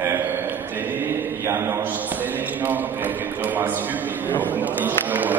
RT, janoux, c'est le Thomas Hughes, le nom de Tish, numéro 3.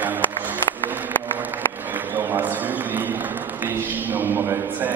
Janoux, c'est le Thomas Hughes, le nom de numéro 3.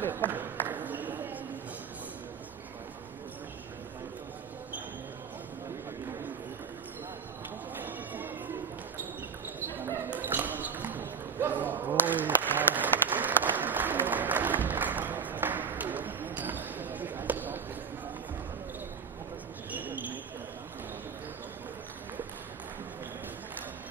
对后面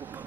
Welcome.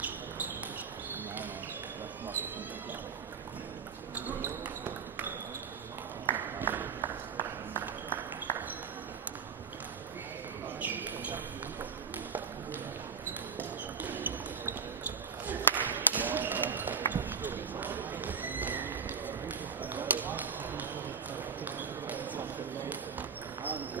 아, 네.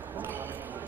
何